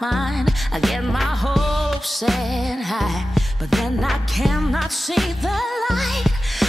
mind. I get my hopes set high, but then I cannot see the light.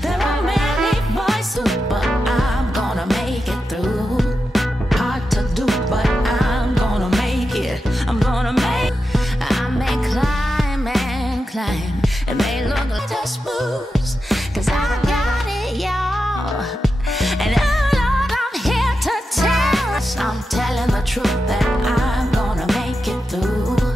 There are many voices, but I'm gonna make it through. Hard to do, but I'm gonna make it. I'm gonna make. I may climb and climb. It may look like just moves.